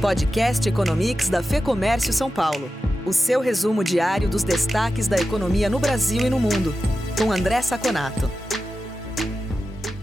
Podcast Economics da Fê Comércio São Paulo. O seu resumo diário dos destaques da economia no Brasil e no mundo. Com André Saconato.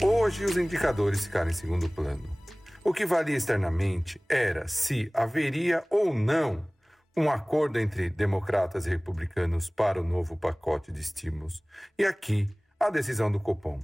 Hoje os indicadores ficaram em segundo plano. O que valia externamente era se haveria ou não um acordo entre democratas e republicanos para o novo pacote de estímulos. E aqui, a decisão do Copom.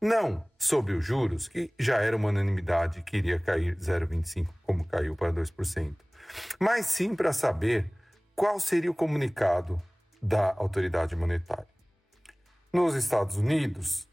Não sobre os juros, que já era uma unanimidade que iria cair 0,25, como caiu para 2%, mas sim para saber qual seria o comunicado da autoridade monetária. Nos Estados Unidos,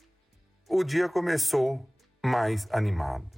o dia começou mais animado.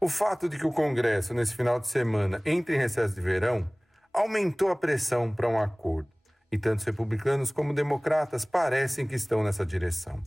O fato de que o Congresso, nesse final de semana, entre em recesso de verão, aumentou a pressão para um acordo. E tanto os republicanos como democratas parecem que estão nessa direção.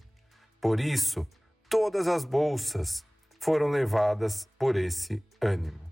Por isso, todas as bolsas foram levadas por esse ânimo.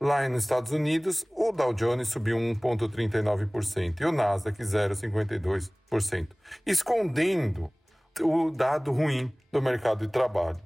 Lá nos Estados Unidos, o Dow Jones subiu 1,39% e o Nasdaq 0,52%, escondendo o dado ruim do mercado de trabalho,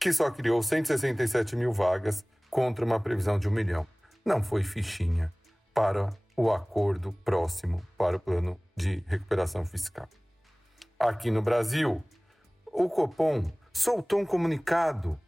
que só criou 167 mil vagas contra uma previsão de um milhão. Não foi fichinha para o acordo próximo para o plano de recuperação fiscal. Aqui no Brasil, o Copom soltou um comunicado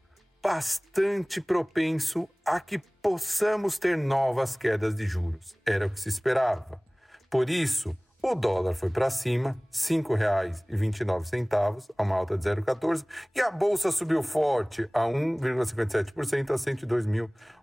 bastante propenso a que possamos ter novas quedas de juros. Era o que se esperava. Por isso, o dólar foi para cima, R$ 5,29, a uma alta de 0,14, e a bolsa subiu forte a 1,57% a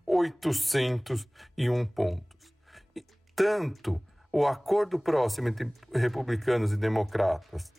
102.801 pontos. E tanto o acordo próximo entre republicanos e democratas,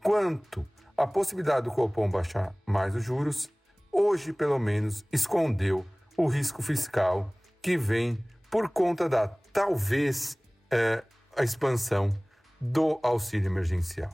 quanto a possibilidade do Copom baixar mais os juros, hoje pelo menos escondeu o risco fiscal que vem por conta da talvez é, a expansão do auxílio emergencial.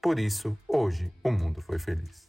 Por isso, hoje o mundo foi feliz.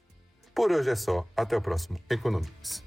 Por hoje é só. Até o próximo Economics.